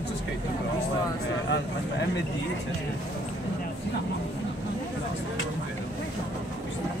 non c'è scritto però. eh, aspetta, eh, MD c'è scritto.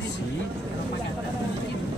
Sì.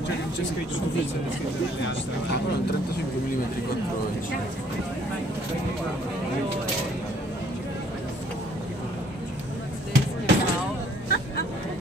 Cioè non c'è scritto come c'è scritto nelle altre.